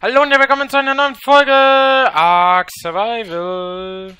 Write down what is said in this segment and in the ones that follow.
Hallo und willkommen zu einer neuen Folge Ark Survival.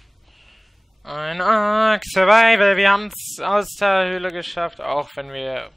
Ein Ark Survival. Wir haben es aus der Höhle geschafft, auch wenn wir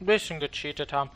ein bisschen gecheatet haben.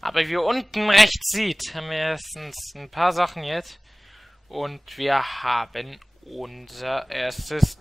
Aber wie ihr unten rechts sieht, haben wir erstens ein paar Sachen jetzt. Und wir haben unser erstes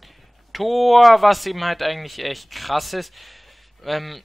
Tor, was ihm halt eigentlich echt krass ist. Ähm,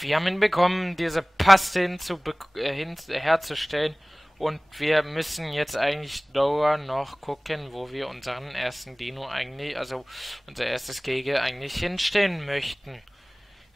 wir haben ihn bekommen, diese Paste hinzu, äh, hin, herzustellen. Und wir müssen jetzt eigentlich dauer noch gucken, wo wir unseren ersten Dino eigentlich, also unser erstes Gege eigentlich hinstellen möchten.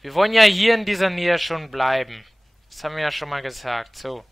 Wir wollen ja hier in dieser Nähe schon bleiben. Das haben wir ja schon mal gesagt. So.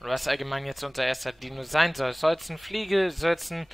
Und was allgemein jetzt unser erster Dino sein soll. Soll es ein Fliege, soll es ein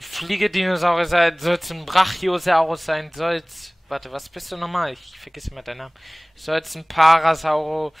Fliegedinosaurier sein, soll es ein Brachiosaurus sein, soll es Warte, was bist du nochmal? Ich vergesse immer deinen Namen. Soll es ein Parasauro,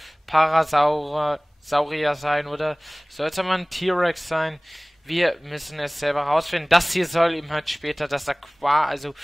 Parasaurier sein oder soll es aber ein T-Rex sein? Wir müssen es selber rausfinden. Das hier soll eben halt später das Aqua, also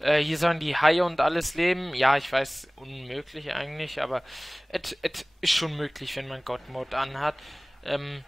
äh, hier sollen die Haie und alles leben. Ja, ich weiß, unmöglich eigentlich, aber es ist schon möglich, wenn man God-Mode anhat. Ähm,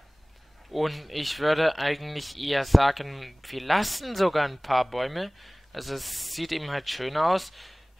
und ich würde eigentlich eher sagen, wir lassen sogar ein paar Bäume. Also es sieht eben halt schön aus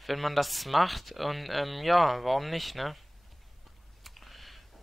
wenn man das macht. Und ähm, ja, warum nicht, ne?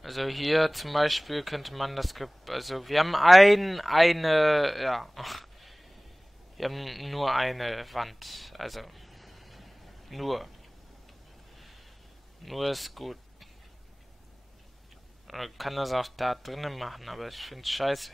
Also hier zum Beispiel könnte man das... Also wir haben ein, eine... Ja. Wir haben nur eine Wand. Also... Nur. Nur ist gut. Man kann das auch da drinnen machen, aber ich finde scheiße.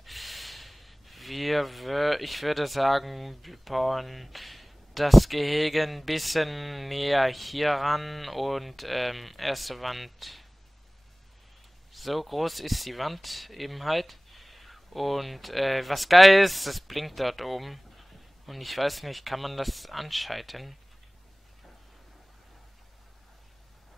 Wir, ich würde sagen, wir bauen das Gehege ein bisschen näher hier ran und ähm, erste Wand. So groß ist die Wand eben halt. Und äh, was geil ist, das blinkt dort oben. Und ich weiß nicht, kann man das anschalten?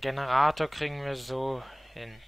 Generator kriegen wir so hin.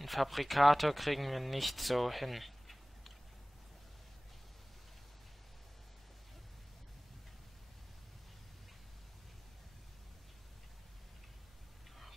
Ein Fabrikator kriegen wir nicht so hin.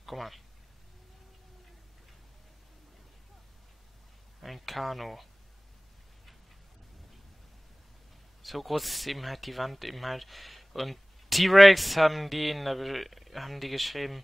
Guck mal. Ein Kanu. So groß ist eben halt die Wand eben halt. Und T-Rex haben die in der haben die geschrieben,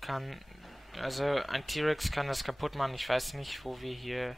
kann, also ein T-Rex kann das kaputt machen. Ich weiß nicht, wo wir hier...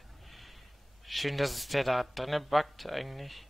Schön, dass es der da drinne backt eigentlich.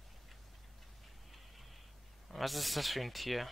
Was ist das für ein Tier?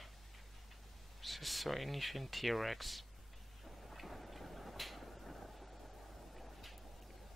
Es ist so ähnlich wie ein T-Rex.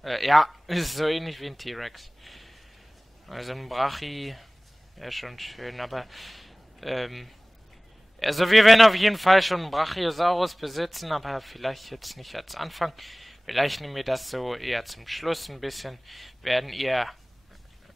Äh, ja, ist so ähnlich wie ein T-Rex. Also ein Brachi wäre schon schön, aber ähm, also wir werden auf jeden Fall schon Brachiosaurus besitzen, aber vielleicht jetzt nicht als Anfang. Vielleicht nehmen wir das so eher zum Schluss ein bisschen. Werden eher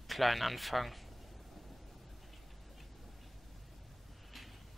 klein anfangen.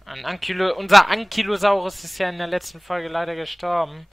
Ein Ankylo unser Ankylosaurus ist ja in der letzten Folge leider gestorben.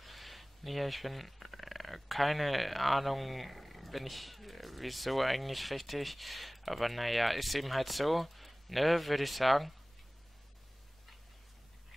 Nee, ich bin äh, keine Ahnung, bin ich äh, wieso eigentlich richtig. Aber naja, ist eben halt so, ne, würde ich sagen.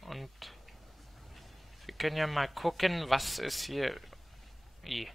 Und wir können ja mal gucken, was ist hier... I.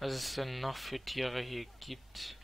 Was es denn noch für Tiere hier gibt.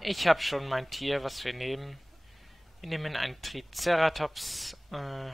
Ich habe schon mein Tier, was wir nehmen. Wir nehmen ein Triceratops äh,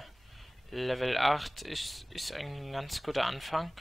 Level 8. Ist, ist ein ganz guter Anfang.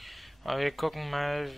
Aber wir gucken mal,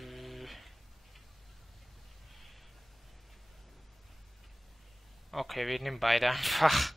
Okay, wir nehmen beide einfach.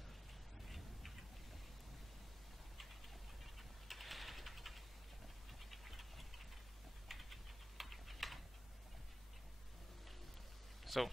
So.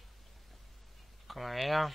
Komm mal her.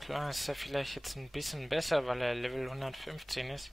Klar ist er vielleicht jetzt ein bisschen besser, weil er Level 115 ist.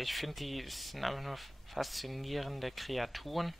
Ich finde, die sind einfach nur faszinierende Kreaturen.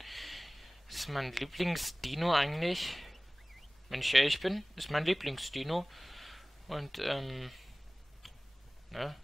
Das ist mein Lieblingsdino eigentlich. Wenn ich ehrlich bin, ist mein Lieblingsdino. Und, ähm, ne?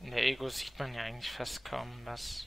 In der Ego sieht man ja eigentlich fast kaum was.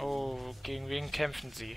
Oh, gegen wen kämpfen sie?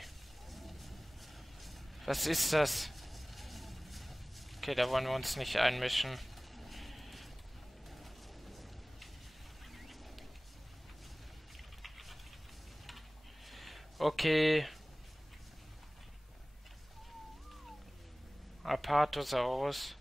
Was ist das? Okay, da wollen wir uns nicht einmischen. Okay. Apatosaurus.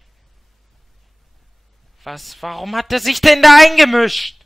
Was? Warum hat er sich denn da eingemischt?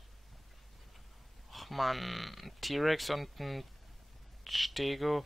Ach man, T-Rex und ein Stego.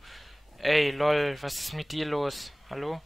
Ey, lol, was ist mit dir los? Hallo?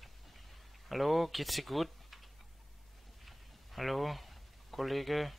Hallo, geht's dir gut? Hallo, Kollege?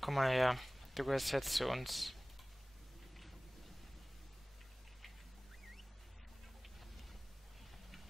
Komm mal her, du gehörst jetzt zu uns.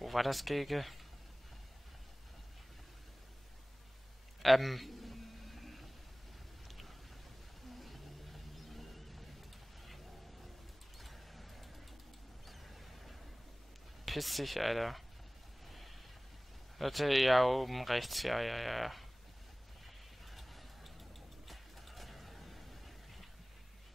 Wo war das Gege? Ähm. Pissig, Alter. Warte, ja, oben rechts, ja, ja, ja.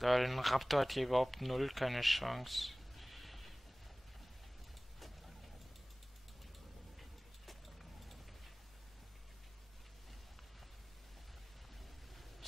Weil ein Raptor hat hier überhaupt null keine Chance.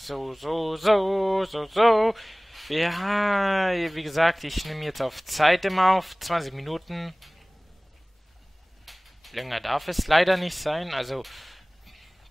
So, so, so, so, so. Ja, wie gesagt, ich nehme jetzt auf Zeit immer auf. 20 Minuten. Länger darf es leider nicht sein. Also,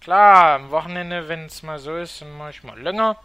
klar, am Wochenende, wenn es mal so ist, mache ich mal länger.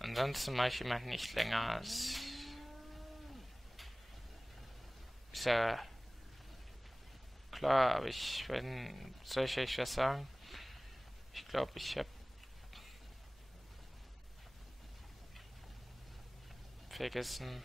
Ansonsten mache ich immer nicht länger. Ist ja klar, aber ich, wenn, soll ich was sagen? Ich glaube, ich habe vergessen,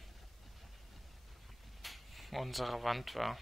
unsere Wand war.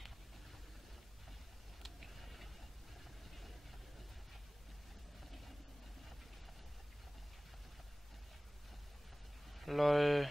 Lol.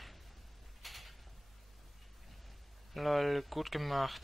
Lol, gut gemacht.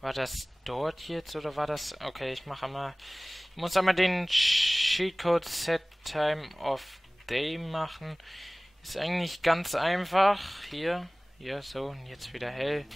War das dort jetzt oder war das... Okay, ich mache einmal... Ich muss einmal den Cheatcode Set Time of Day machen. Ist eigentlich ganz einfach. Hier, hier, so, und jetzt wieder hell.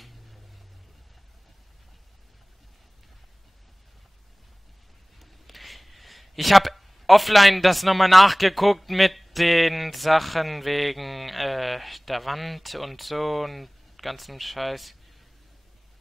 Ich habe offline das nochmal nachgeguckt mit den Sachen wegen äh, der Wand und so und ganzen Scheiß.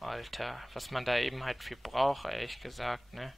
Alter, was man da eben halt viel braucht, ehrlich gesagt, ne?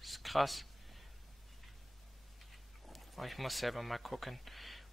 ist krass. Oh, ich muss selber mal gucken.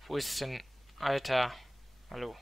Wo ist denn... Alter. Hallo.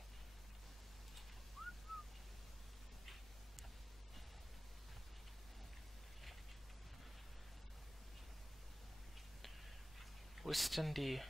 Wo ist denn die...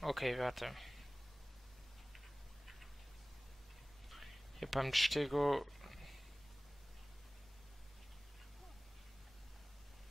Okay, warte. Hier beim Stego.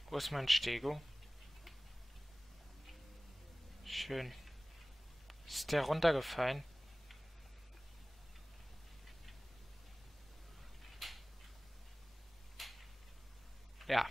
Wo ist mein Stego? Schön. Ist der runtergefallen? Ja.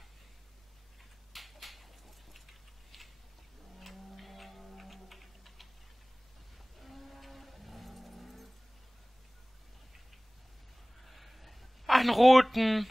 Einen roten.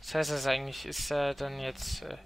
Das heißt es eigentlich, ist er dann jetzt... Äh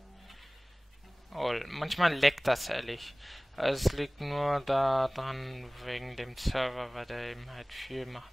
oh, manchmal leckt das ehrlich. Also es liegt nur daran, wegen dem Server, weil der eben halt viel macht.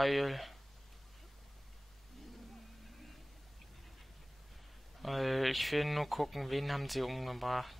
Geil. Weil ich will nur gucken, wen haben sie umgebracht.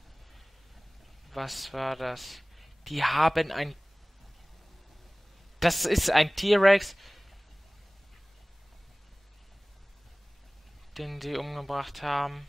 Was war das? Die haben ein... Das ist ein T-Rex. Den sie umgebracht haben.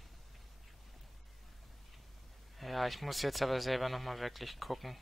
Ja, ich muss jetzt aber selber nochmal wirklich gucken.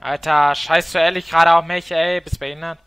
Alter, scheiß du ehrlich gerade auf mich, ey, bist behindert?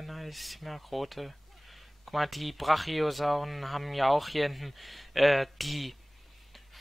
Ja, nice, ich mag rote. Guck mal, die Brachiosauren haben ja auch hier hinten, äh, die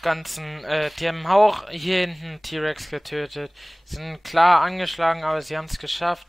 ganzen, äh, die haben auch hier hinten T-Rex getötet. Sind klar angeschlagen, aber sie haben es geschafft.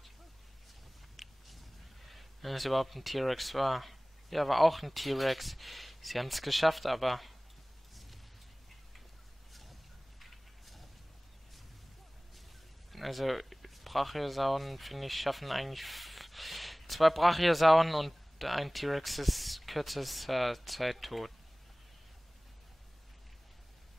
Wenn es überhaupt ein T-Rex war. Ja, war auch ein T-Rex. Sie haben es geschafft, aber... Also, Brachiosauen, finde ich, schaffen eigentlich... Zwei Brachiosauen und ein T-Rex ist kürzester Zeit tot.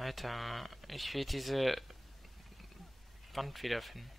Alter, ich will diese Band wiederfinden.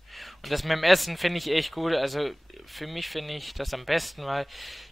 Und das mit dem Essen finde ich echt gut. Also für mich finde ich das am besten, weil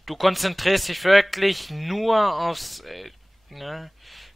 du konzentrierst dich wirklich nur aufs. Äh, ne?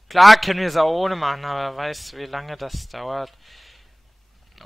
Klar können wir es auch ohne machen, aber weißt wie lange das dauert.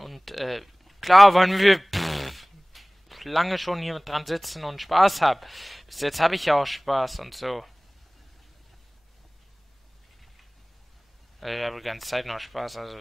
Und äh, klar wollen wir pff, lange schon hier dran sitzen und Spaß haben. Bis jetzt habe ich ja auch Spaß und so. Also ich habe die ganze Zeit noch Spaß, also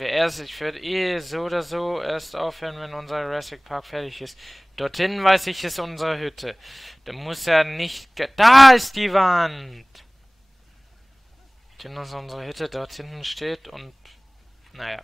erst, ich werde eh so oder so erst aufhören, wenn unser Jurassic Park fertig ist. Dorthin weiß ich, ist unsere Hütte. Da muss er nicht... Da ist die Wand! Denn unsere Hütte dort hinten steht und... Naja.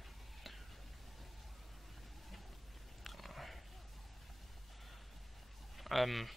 Ähm...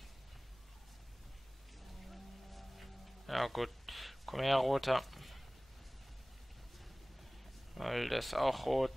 Ja gut. Komm her, Roter. Weil das auch rot.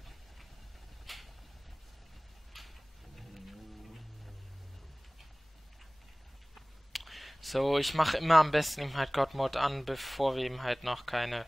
So, ich mache immer am besten ihm halt God Mode an, bevor wir ihm halt noch keine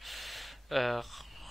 äh,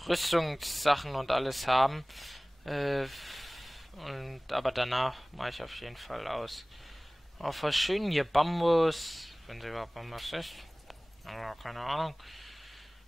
Rüstungssachen und alles haben. Äh, und aber danach mache ich auf jeden Fall aus. Auch voll schön hier Bambus, wenn sie überhaupt Bambus ist. Aber keine Ahnung.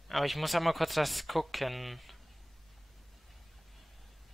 Aber ich muss einmal kurz das gucken.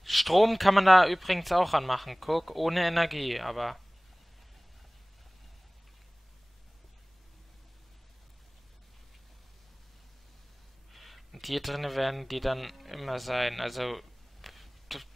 Strom kann man da übrigens auch anmachen, guck, ohne Energie, aber... Und hier drinnen werden die dann immer sein, also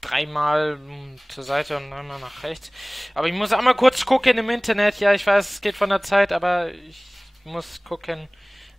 dreimal zur Seite und dreimal nach rechts. Aber ich muss einmal kurz gucken im Internet. Ja, ich weiß, es geht von der Zeit, aber ich muss gucken.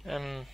Ähm,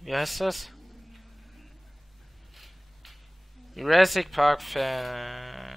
wie heißt das? Jurassic Park Fan.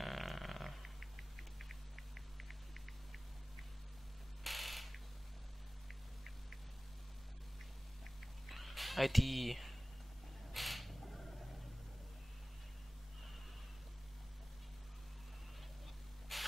ID.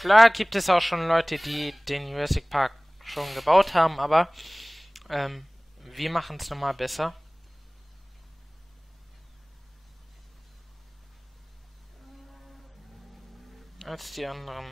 Klar gibt es auch schon Leute, die den Jurassic Park schon gebaut haben, aber ähm, wir machen es nochmal besser. als die anderen.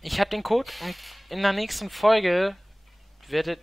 Ich habe den Code und in der nächsten Folge werdet...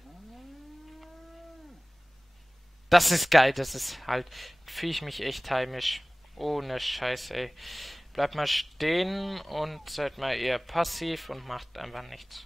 Das ist geil, das ist halt... Fühle ich mich echt heimisch. Ohne Scheiß, ey. Bleibt mal stehen und seid mal eher passiv und macht einfach nichts.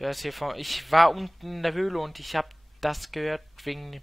Du hast hier vor. Ich war unten in der Höhle und ich habe das gehört wegen dem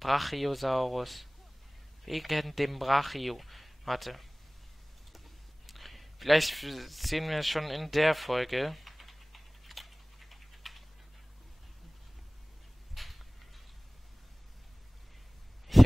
Brachiosaurus. Wegen dem Brachio. Warte. Vielleicht sehen wir es schon in der Folge.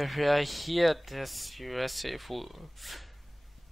Höre hier das Jurassic,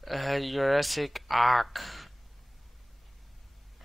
äh, Jurassic Ark.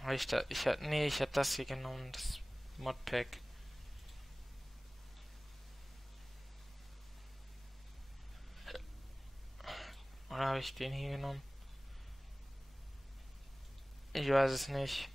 Habe ich da. Ich hatte. Nee, ich hatte das hier genommen, das Modpack. Oder habe ich den hier genommen? Ich weiß es nicht.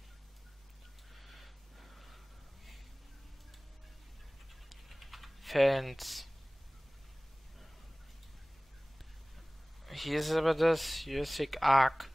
Fans. Hier ist aber das Jurassic Ark.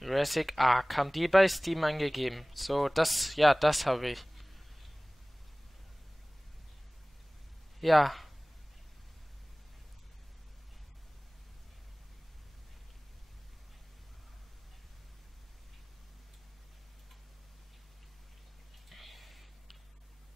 Jurassic Ark. Haben die bei Steam angegeben. So, das, ja, das habe ich. Ja.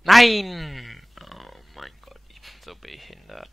Nein! Oh mein Gott, ich bin so behindert.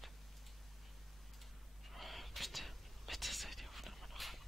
Bitte, bitte seid die Aufnahme noch an.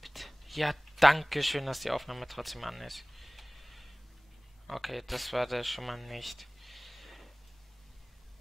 Bitte. Ja, danke schön, dass die Aufnahme trotzdem an ist. Okay, das war das schon mal nicht.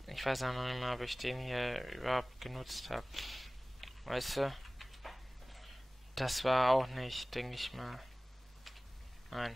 Ich weiß auch noch nicht mal, ob ich den hier überhaupt genutzt habe. Weißt du? Das war auch nicht, denke ich mal. Nein.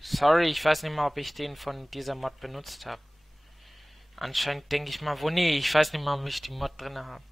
Sorry, ich weiß nicht mal, ob ich den von dieser Mod benutzt habe. Anscheinend denke ich mal, wo nee, ich weiß nicht mal, ob ich die Mod drin habe.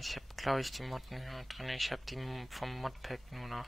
Ich habe, glaube ich, die Mod nicht mehr drin. Ich habe die vom Modpack nur noch.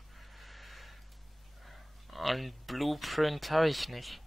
Und Blueprint habe ich nicht.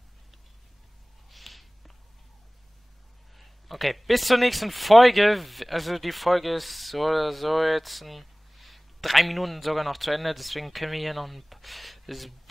Okay, bis zur nächsten Folge. Also die Folge ist so oder so jetzt ein drei Minuten sogar noch zu Ende, deswegen können wir hier noch ein,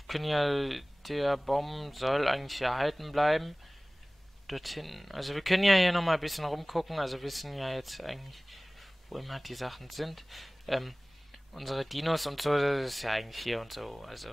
können ja, der Baum soll eigentlich erhalten bleiben. Dorthin, also wir können ja hier noch mal ein bisschen rumgucken, also wissen ja jetzt eigentlich, wo immer die Sachen sind. Ähm, unsere Dinos und so, das ist ja eigentlich hier und so, also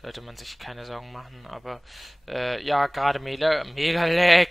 sollte man sich keine Sorgen machen, aber äh, ja, gerade mega, mega lag.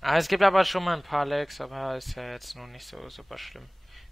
Ah, es gibt aber schon mal ein paar Lags, aber ist ja jetzt noch nicht so super schlimm.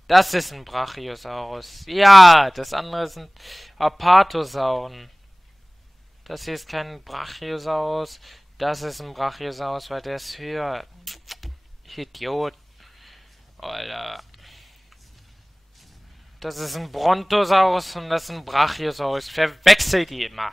Das ist ein Brachiosaurus. Ja, das andere sind Apatosauren. Das hier ist kein Brachiosaurus. Das ist ein Brachiosaurus, weil der ist höher. Idiot. Alter. Das ist ein Brontosaurus und das ist ein Brachiosaurus. Verwechselt die immer.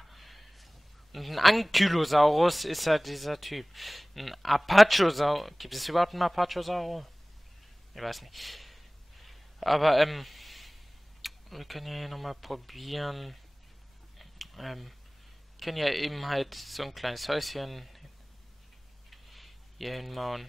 Und ein Ankylosaurus ist ja dieser Typ. Ein Apachosaurus. Gibt es überhaupt einen Apachosaurus? Ich weiß nicht. Aber, ähm, wir können hier nochmal probieren. Ähm, können ja eben halt so ein kleines Häuschen hier hinbauen.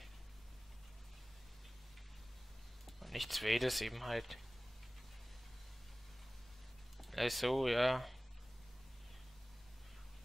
Und nichts Wildes eben halt. Also, ja.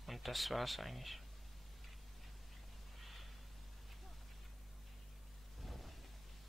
Und das war's eigentlich.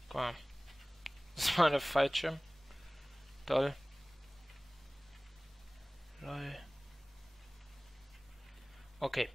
Guck mal. Das war eine falsche. Toll. Lol. Okay.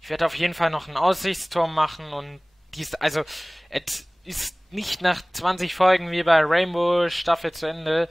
Ich werde auf jeden Fall noch einen Aussichtsturm machen und dies, also, es ist nicht nach 20 Folgen wie bei Rainbow Staffel zu Ende.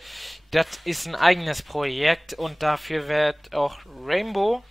Das ist ein eigenes Projekt und dafür wird auch Rainbow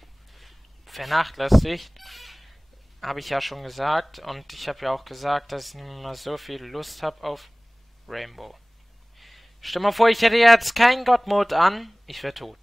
vernachlässigt. Habe ich ja schon gesagt und ich habe ja auch gesagt, dass ich nicht mehr so viel Lust habe auf Rainbow. Stell mal vor, ich hätte jetzt keinen God-Mode an. Ich wäre tot.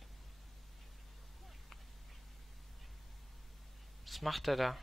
Macht er da?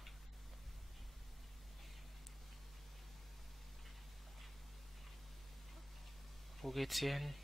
Wo geht's hier hin?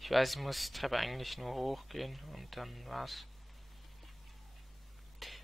Ich weiß, ich muss die Treppe eigentlich nur hochgehen und dann war's.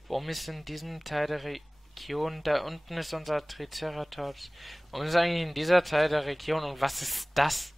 Warum ist in diesem Teil der Re Region. Da unten ist unser Triceratops. Und ist eigentlich in dieser Teil der Region. Und was ist das?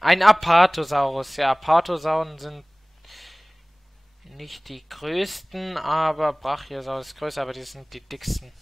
Ein Apatosaurus. Ja, Apatosauren sind nicht die größten, aber Brachiosaurus ist größer, aber die sind die dicksten.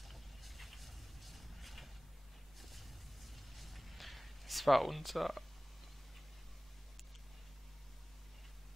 Das war unser...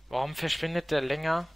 Warum verschwindet der länger?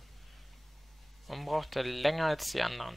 Warum braucht der länger als die anderen?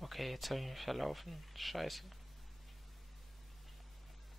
Okay, jetzt habe ich mich verlaufen. Scheiße.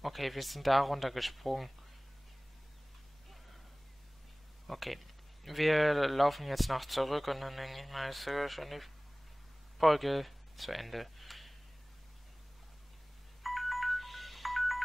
Okay, wir sind da runtergesprungen. Okay. Wir laufen jetzt noch zurück und dann denke ich mal, ist sogar schon die Folge zu Ende.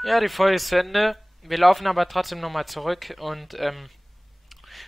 Ja, die Folge ist zu Ende. Wir laufen aber trotzdem nochmal zurück und ähm,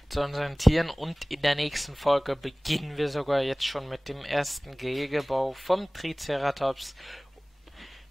zu unseren Tieren und in der nächsten Folge beginnen wir sogar jetzt schon mit dem ersten Gehegebau vom Triceratops.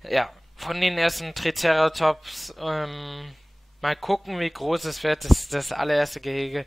Ja, von den ersten Triceratops. Ähm, mal gucken, wie groß es wird. Das ist das allererste Gehege.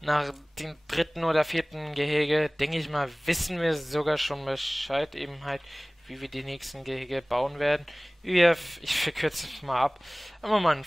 Nach dem dritten oder vierten Gehege, denke ich mal, wissen wir sogar schon Bescheid, eben halt, wie wir die nächsten Gehege bauen werden. Wir, ich verkürze es mal ab. Aber mal ein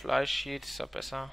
Fleischsheet ist ja besser.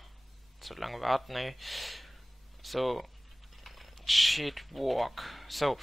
Zu lange warten, ey. So. Sheet Walk. So.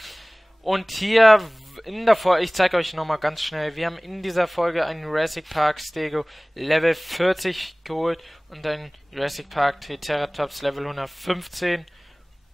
Und hier in der Folge, ich zeige euch nochmal ganz schnell, wir haben in dieser Folge einen Jurassic Park Stego Level 40 geholt und einen Jurassic Park Triceratops Level 115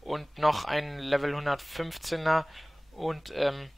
und noch einen Level 115er und ähm,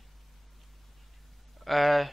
äh,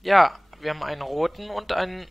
ja, wir haben einen roten und einen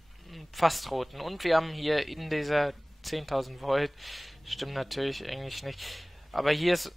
fast roten. Und wir haben hier in dieser 10.000 Volt, stimmt natürlich eigentlich nicht, aber hier ist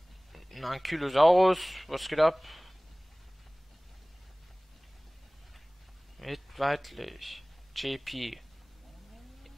ein Ankylosaurus, was geht ab? Mit weitlich. JP.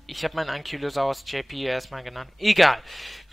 Ich habe meinen Ankylosaurus JP erstmal genannt. Egal.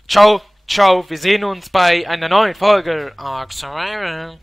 Ciao, ciao. Wir sehen uns bei einer neuen Folge Ark Survival.